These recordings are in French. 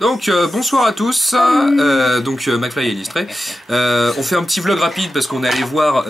Donc euh, bonsoir à tous, euh, donc euh, McFly est illustré. Euh, on fait un petit vlog rapide parce qu'on est allé voir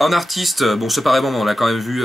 un artiste, bon séparément mais on l'a quand même vu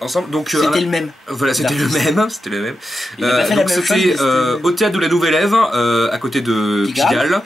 ensemble. Donc C'était un- le même. voilà c'était le même, c'était le même. Il a pas fait donc c'était au théâtre de la Nouvelle Ève, à côté de Pigalle.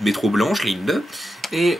Métro blanche, ligne 2. Et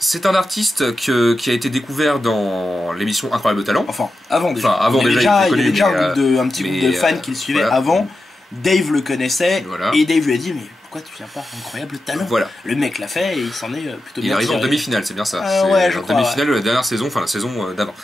c'est un artiste que- qui a été découvert dans l'émission Incroyable Talent. Enfin, avant déjà. Enfin, avant il y avait déjà, il déjà, était il y avait déjà un, groupe de, un petit groupe de fans qui le suivaient voilà. avant. Dave le connaissait Voilà. et Dave lui a dit mais pourquoi tu viens pas incroyable talent Voilà. Le mec l'a fait et il s'en est euh, plutôt Il bien arrivé en tiré. demi-finale, c'est bien ça. Ah ouais, en demi-finale de la dernière saison, enfin la saison euh, d'avant.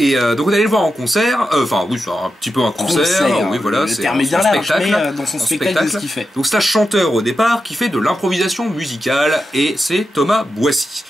Et euh, donc on allé le voir en concert, euh, enfin oui, c'est un petit peu un concert, Conseil, oui voilà, c'est un, bien large, spectacle. mais euh, dans son un spectacle, de ce spectacle. qu'il fait. Donc c'est un chanteur au départ qui fait de l'improvisation musicale et c'est Thomas Boissy.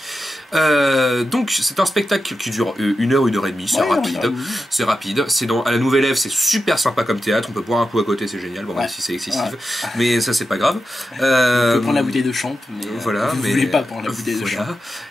Euh, donc c'est un spectacle qui dure euh, une heure, une heure et demie, c'est Ouais, rapide. C'est rapide. C'est dans à la Nouvelle Ève, c'est super sympa comme théâtre. On peut boire un coup à côté, c'est génial. Bon, même si c'est excessif, Ouais. mais ça c'est pas grave. On Euh, peut prendre la bouteille de champ, mais euh, voilà, vous mais voulez pas prendre la bouteille de champ.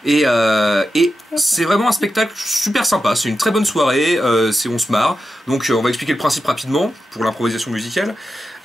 Et, euh, et c'est vraiment un spectacle super sympa. C'est une très bonne soirée. euh, c'est on se marre. Donc euh, on va expliquer le principe rapidement pour l'improvisation musicale.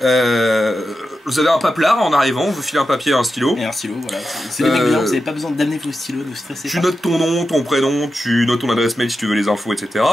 Euh, vous avez un paplard en arrivant. Vous filez un papier et un stylo. Et un stylo, voilà. C'est- mecs Euh, bien, vous avez pas besoin d'amener vos stylos, ne stressez Tu notes ton nom, ton prénom, tu notes ton adresse mail si tu veux les infos, etc.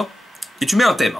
Et tu mets un thème.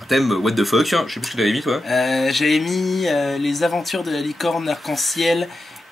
Un thème what the fuck. Je sais plus ce que t'avais mis toi. Euh, J'avais mis euh, les aventures de la licorne arc-en-ciel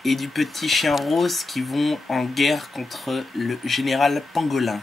et du petit chien rose qui vont en guerre contre le général Pangolin.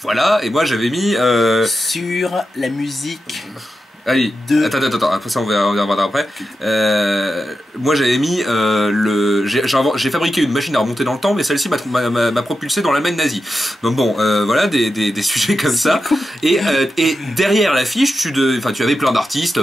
Voilà. Et moi j'avais mis. Euh... Sur la musique Allez. de. Attends, attends, attends, après ça on va on va regarder après. Euh, moi j'avais mis euh, le. J'ai fabriqué une machine à remonter dans le temps, mais celle-ci m'a- propulsé dans l'Allemagne nazie. Donc bon, euh, voilà des, des, des sujets comme ça. Et, euh, et derrière l'affiche, tu, de, enfin, tu avais plein d'artistes.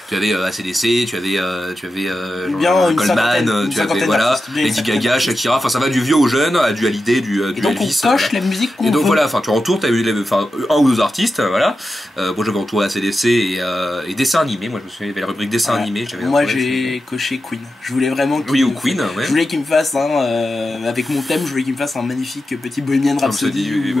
Tu avais euh, ACDC, tu avais, euh, tu avais euh, Ou genre, une une tu avais voilà, Lady Gaga. Shakira. Enfin, ça va du vieux au jeune, à du Hallyday, du, du Et donc on Elvis. coche voilà. la musique qu'on Et donc veut. voilà, enfin tu entoures, t'as eu les, un ou deux artistes, voilà. Euh, moi j'avais entouré ACDC et, euh, et dessin animé. Moi je me souviens, il y avait la rubrique dessin Ouais. animé. j'avais Moi j'ai coché Queen. Je voulais vraiment qu'il Oui, ou Queen, ouais. Je voulais qu'il me fasse un, euh, avec mon thème, je voulais qu'il me fasse un magnifique petit Bohemian Rhapsody ou,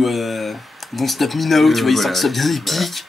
voilà. Don't Stop Me Now, tu vois, il voilà. que ça bien épique.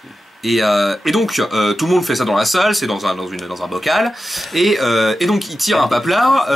Et, euh, et donc euh, tout le monde fait ça dans la salle, c'est dans un dans une dans un bocal. Et, euh, et donc il tire un paplard,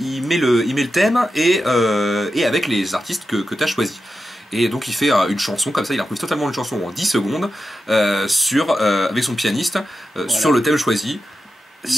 il met le il met le thème et et avec les artistes que que t'as choisi. Et donc il fait une chanson comme ça, il improvise totalement une chanson en 10 secondes sur avec son pianiste Voilà. sur le thème choisi.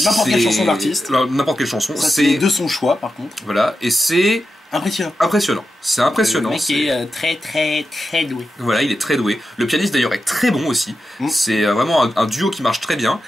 N'importe quelle chanson d'artiste. N'importe quelle chanson. C'est de son choix par contre. voilà et c'est Impressionnant. impressionnant. C'est impressionnant. Le mec c'est- est euh, très très très doué. Voilà, il est très doué. Le pianiste d'ailleurs est très bon aussi. Mm. C'est euh, vraiment un, un duo qui marche très bien.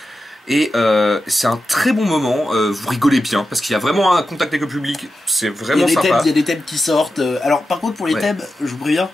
Et euh, c'est un très bon moment. euh, vous rigolez bien parce qu'il y a vraiment un contact avec le public. C'est Il y, a vraiment thèmes, sympa. il y a des thèmes qui sortent. Alors par contre pour les Ouais. thèmes, je vous préviens,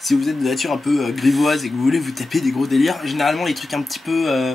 si vous êtes de nature un peu euh, grivoise et que vous voulez vous taper des gros délires, généralement les trucs un petit peu euh,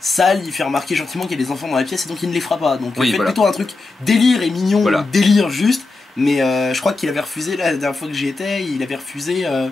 sales, il fait remarquer gentiment qu'il y a des enfants dans la pièce et donc il ne les fera pas. Donc Oui, faites voilà. plutôt un truc délire et mignon, Voilà. ou délire juste. Mais euh, je crois qu'il avait refusé, là, la dernière fois que j'y étais, il avait refusé. euh,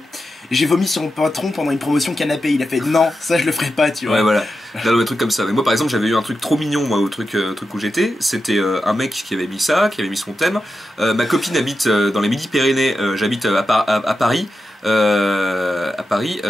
J'ai vomi sur mon patron pendant une promotion canapé. Il a fait non, ça je le ferai pas, tu vois. Ouais, voilà. Là, des trucs comme ça. Mais moi, par exemple, j'avais eu un truc trop mignon, moi, au truc, euh, truc où j'étais. C'était un mec qui avait mis ça, qui avait mis son thème. Ma copine habite dans les Midi-Pyrénées. J'habite à, Par- à- à Paris. À Paris.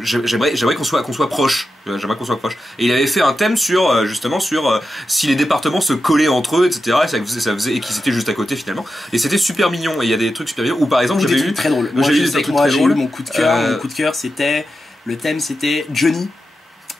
j'ai- J'aimerais, j'aimerais qu'on soit, qu'on soit proche. Euh, J'aimerais qu'on soit proche. Et il avait fait un thème sur, euh, justement, sur euh, si les départements se collaient entre eux, etc. Et ça faisait, ça faisait, et qu'ils étaient juste à côté finalement. Et c'était super mignon. Et il y a des trucs super mignons. Ou par exemple, j'avais eu. très drôles. Moi, j'ai eu des trucs très drôles. mon coup de cœur. Euh, Mon coup de cœur, c'était le thème, c'était Johnny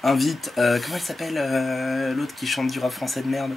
invite. euh, comment elle s'appelle euh, l'autre qui chante du rap français de merde?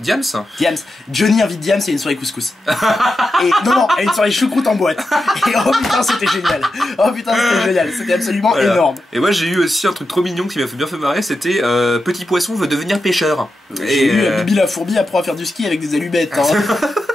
Diams Diams. Johnny invite Diams et une soirée couscous. et non non, et une soirée choucroute en boîte. Et oh putain, c'était génial. Oh putain, c'était génial. C'était absolument Voilà. énorme. Et moi j'ai eu aussi un truc trop mignon qui m'a fait bien fait marrer, c'était euh, Petit Poisson veut devenir pêcheur. J'ai Et, eu euh, Bibi la fourbi apprend à faire du ski avec des allumettes. hein.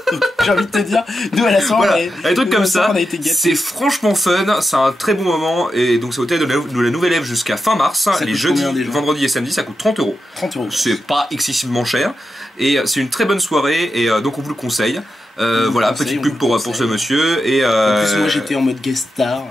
J'ai envie de te dire, nous à la soirée, Voilà, on a- des trucs comme ça, c'est franchement fun, c'est un très bon moment, et donc c'est au théâtre de la, de la Nouvelle Ève jusqu'à fin mars, Ça les jeudis, vendredis et samedis, ça coûte 30 euros. 30 euros. C'est pas excessivement cher, et euh, c'est une très bonne soirée, et euh, donc on vous le conseille. Euh, voilà, le conseille, petite pub pour, pour ce monsieur, et... En plus, moi j'étais en mode guest star.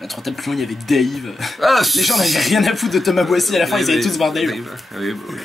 À trois tables plus loin, il y avait Dave. Ah, Les gens n'avaient rien à foutre de Thomas Boissy à la fin, ils allaient tous voir Dave. Oui, oui, oui.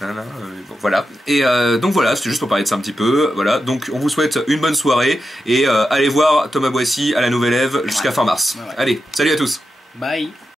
Voilà, euh, bon, voilà. Et euh, donc voilà, c'était juste pour parler de ça un petit peu. Voilà. Donc on vous souhaite une bonne soirée et euh, allez voir Thomas Boissy à la Nouvelle Ève jusqu'à fin mars. Ouais, ouais. Allez, salut à tous. Bye.